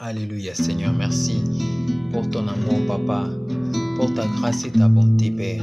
Alléluia Seigneur, merci pour ton amour Papa, pour ta grâce et ta bonté Père,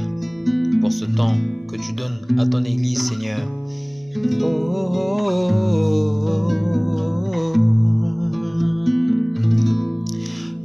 pour ce temps que tu donnes à ton Église Seigneur. Oh, oh, oh,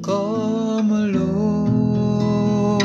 Comme l'eau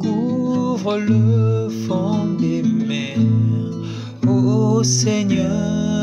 couvre le fond des mers, ô Seigneur,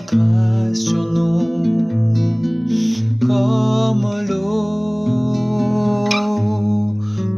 grâce sur nous. Comme l'eau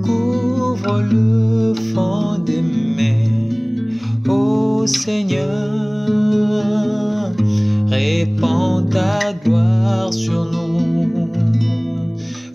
couvre le fond des mers, ô Seigneur, répands ta gloire sur nous.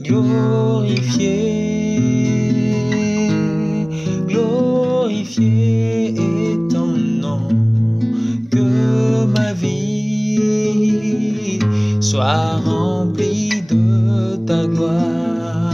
Glorifié, vie soit remplie de ta gloire.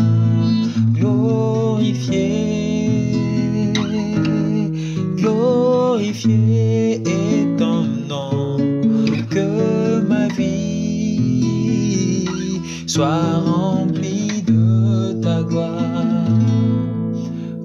Glorifié, glorifié est ton nom, que ma vie soit remplie de ta gloire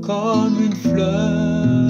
comme une fleur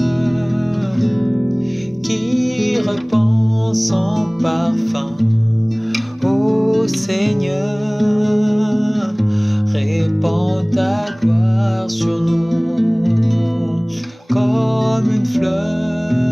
qui répand son parfum. Ô Seigneur, répands ta gloire sur nous comme une fleur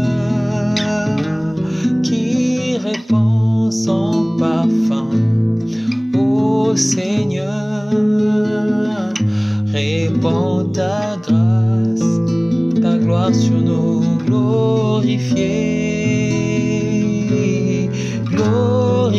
qui répand son parfum. Ô Seigneur, répands ta grâce, ta gloire sur nous, glorifié,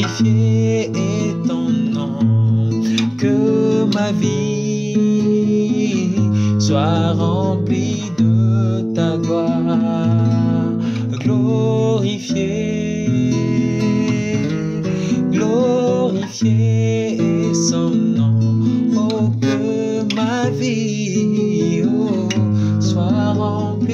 glorifié est ton nom, que ma vie soit remplie de ta gloire, glorifié, glorifié est son nom, oh que ma vie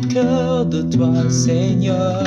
cœur de toi Seigneur,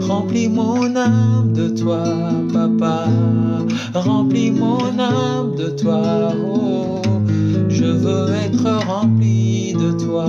remplis mon âme de toi Papa, remplis mon âme de toi, oh, je veux être rempli de toi.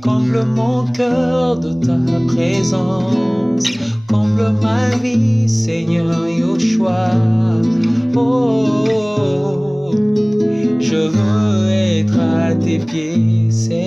Comble mon cœur de ta présence. Comble ma vie, Seigneur Yoshua. Oh, je veux être à tes pieds, Seigneur.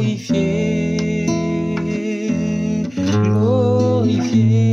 Glorifié, glorifié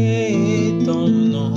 ton nom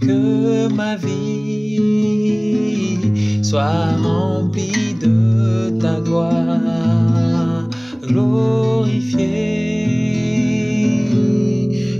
que ma vie soit remplie de ta gloire. Glorifié,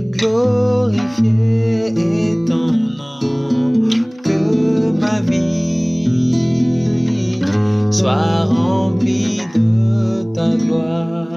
glorifié est ton nom, que ma vie soit remplie gloire.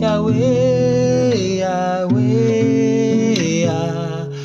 Yahweh, Yahweh, Yahweh,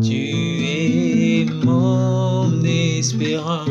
tu es mon espérance.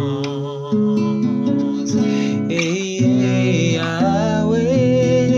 Et Yahweh,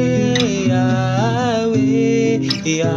Yahweh, Yahweh,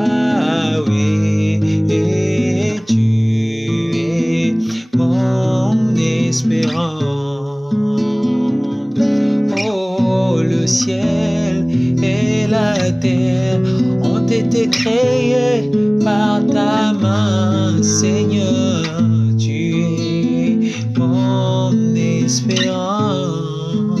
Oh, le ciel et la terre ont été créés par ta main, Seigneur. Tu es mon espérance.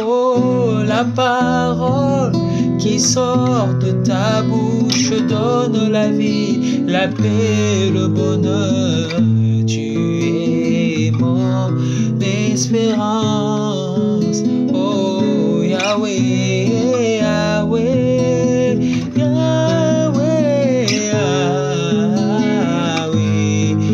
Oh, la parole qui sort de ta bouche donne la vie, la paix, le bonheur.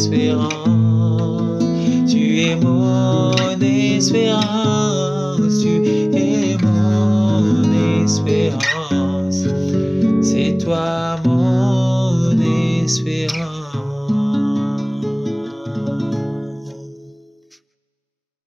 espérance, tu es mon espérance, tu es mon espérance.